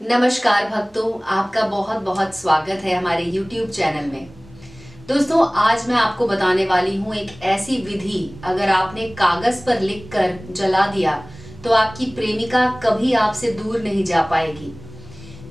नमस्कार भक्तों, आपका बहुत बहुत स्वागत है हमारे YouTube चैनल में। दोस्तों, आज मैं आपको बताने वाली हूँ एक ऐसी विधि, अगर आपने कागज़ पर लिखकर जला दिया तो आपकी प्रेमिका कभी आपसे दूर नहीं जा पाएगी।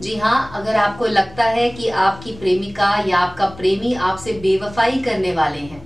जी हाँ अगर आपको लगता है कि आपकी प्रेमिका या आपका प्रेमी आपसे बेवफाई करने वाले हैं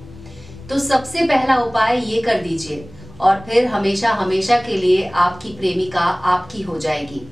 तो सबसे पहला उपाय ये कर दीजिए, और फिर हमेशा हमेशा के लिए आपकी प्रेमिका आपकी हो जाएगी।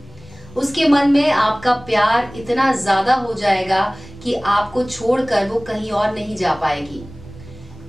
उसके मन में आपका प्यार इतना ज़्यादा हो जाएगा कि आपको छोड़कर वो कहीं और नहीं जा पाएगी।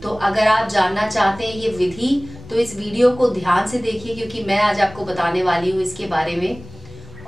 तो अगर आप जानना चाहते हैं ये विधि तो इस वीडियो को ध्यान से देखिए, क्योंकि मैं आज आपको बताने वाली हूँ इसके बारे में।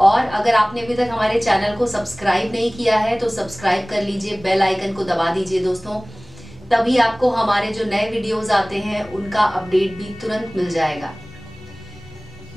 और अगर आपने अभी तक हमारे चैनल को सब्सक्राइब नहीं किया है तो सब्सक्राइब कर लीजिए, बेल आइकन को दबा दीजिए दोस्तों। तभी आपको हमारे जो नए वीडियोस आते हैं, उनका अपडेट भी तुरंत मिल जाएगा।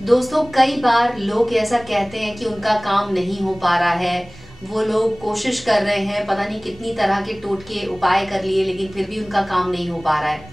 दोस्तों, कई बार लोग ऐसा कहते हैं कि उनका काम नहीं हो पा रहा है। वो लोग कोशिश कर रहे हैं, पता नहीं कितनी तरह के टोटके उपाय कर लिए, लेकिन फिर भी उनका काम नहीं हो पा रहा है।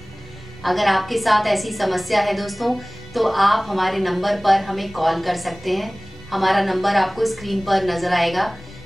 अगर आपके साथ ऐसी समस्या है दोस्तों तो आप हमारे नंबर पर हमें कॉल कर सकते हैं। हमारा नंबर आपको स्क्रीन पर नज़र आएगा।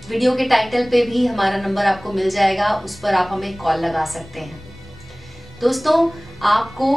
वीडियो के टाइटल पे भी हमारा नंबर आपको मिल जाएगा, उस पर आप हमें कॉल लगा सकते हैं। दोस्तों, आपको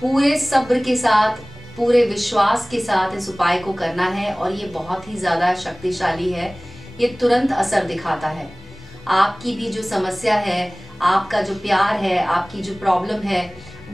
पूरे सब्र के साथ पूरे विश्वास के साथ इस उपाय को करना है और ये बहुत ही ज़्यादा शक्तिशाली है। ये तुरंत असर दिखाता है। आपकी भी जो समस्या है, आपका जो प्यार है, आपकी जो प्रॉब्लम है,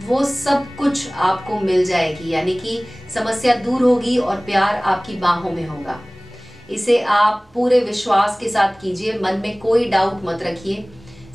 वो सब कुछ आपको मिल जाएगी। यानी कि समस्या दूर होगी और प्यार आपकी बाहों में होगा। इसे आप पूरे विश्वास के साथ कीजिए। मन में कोई डाउट मत रखिए।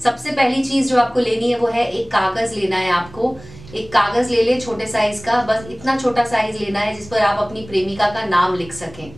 सबसे पहली चीज़ जो आपको लेनी है वो है एक कागज़ लेना है आपको। एक कागज़ ले ले, छोटे साइज़ का, बस इतना छोटा साइज़ लेना है जिस पर आप अपनी प्रेमिका का नाम लिख सकें।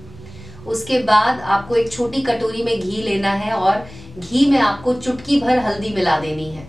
उसके बाद आपको एक छोटी कटोरी में घी लेना है और घी में आपको चुटकी भर हल्दी मिला देनी है।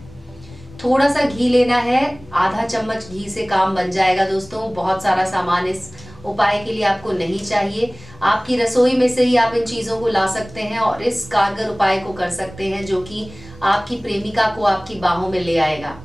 थोड़ा सा घी लेना है, आधा चम्मच घी से काम बन जाएगा दोस्तों। बहुत सारा सामान इस उपाय के लिए आपको नहीं चाहिए। आपकी रसोई में से ही आप इन चीज़ों को ला सकते हैं और इस कारगर उपाय को कर सकते हैं जो कि आपकी प्रेमिका को आपकी बाहों में ले आएगा।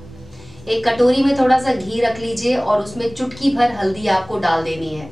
एक कटोरी में थोड़ा सा घी रख लीजिए और उसमें चुटकी भर हल्दी आपको डाल देनी है।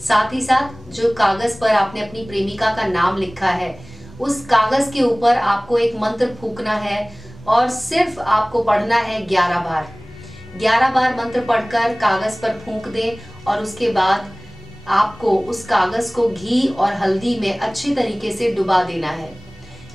साथ ही साथ जो कागज़ पर आपने अपनी प्रेमिका का नाम लिखा है, उस कागज़ के ऊपर आपको एक मंत्र फूकना है और सिर्फ़ आपको पढ़ना है ग्यारह बार। ग्यारह बार मंत्र पढ़कर कागज़ पर फूंक दें और उसके बाद आपको उस कागज़ को घी और हल्दी में अच्छी तरीके से डुबा देना है।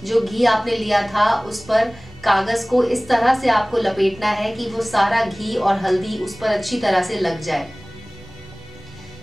जो घी आपने लिया था, उस पर कागज़ को इस तरह से आपको लपेटना है कि वो सारा घी और हल्दी उस पर अच्छी तरह से लग जाए।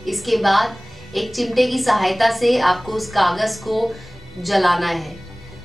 इसके बाद एक चिमटे की सहायता से आपको उस कागज़ को जलाना है।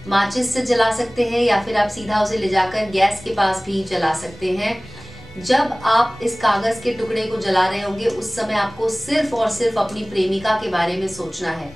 माचिस से जला सकते हैं या फिर आप सीधा उसे ले जाकर गैस के पास भी जला सकते हैं। जब आप इस कागज़ के टुकड़े को जला रहे होंगे, उस समय आपको सिर्फ़ और सिर्फ़ अपनी प्रेमिका के बारे में सोचना है।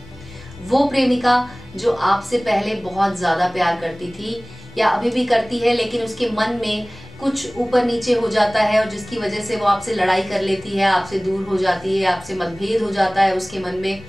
वो प्रेमिका जो आपसे पहले बहुत ज़्यादा प्यार करती थी या अभी भी करती है, लेकिन उसके मन में कुछ ऊपर नीचे हो जाता है और जिसकी वजह से वो आपसे लड़ाई कर लेती है, आपसे दूर हो जाती है, आपसे मतभेद हो जाता है उसके मन में।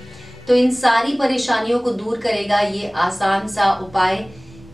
तो इन सारी परेशानियों को दूर करेगा ये आसान सा उपाय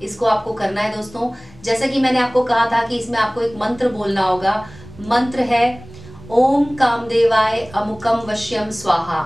इसको आपको करना है दोस्तों। जैसा कि मैंने आपको कहा था कि इसमें आपको एक मंत्र बोलना होगा। मंत्र है, ओम कामदेवाय अमुकम वश्यम स्वाहा।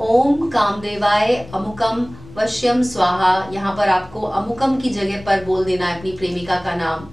ओम कामदेवाय, अमुकम, वश्यम, स्वाहा। यहाँ पर आपको अमुकम की जगह पर बोल देना है अपनी प्रेमिका का नाम।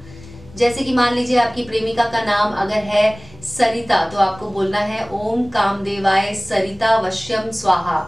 जैसे कि मान लीजिए आपकी प्रेमिका का नाम अगर है सरिता तो आपको बोलना है ओम कामदेवाय, सरिता, वश्यम, स्वाहा।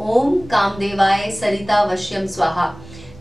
ओम कामदेवाय, सरिता, वश्यम, स्वाहा।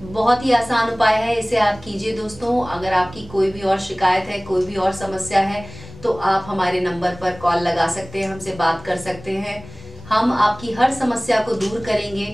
बहुत ही आसान उपाय है, इसे आप कीजिए दोस्तों। अगर आपकी कोई भी और शिकायत है, कोई भी और समस्या है तो आप हमारे नंबर पर कॉल लगा सकते हैं, हमसे बात कर सकते हैं। हम आपकी हर समस्या को दूर करेंगे।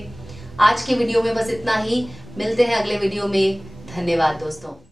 आज के वीडियो में बस इतना ही। मिलते हैं अगले वीडियो में। धन्यवाद दोस्तों।